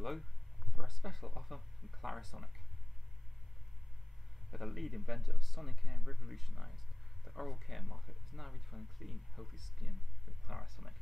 below for a special offer from Clarisonic. Where the lead inventor of Sonicare revolutionized the oral care market is now redefining clean, healthy skin with Clarisonic.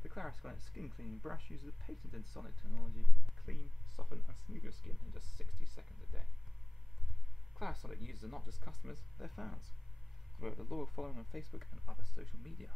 The Clarisonic skin cleaning brush uses a patented sonic technology to clean, soften and smooth your skin in just 60 seconds a day. Clarisonic users are not just customers, they're fans, with the loyal following on Facebook and other social media.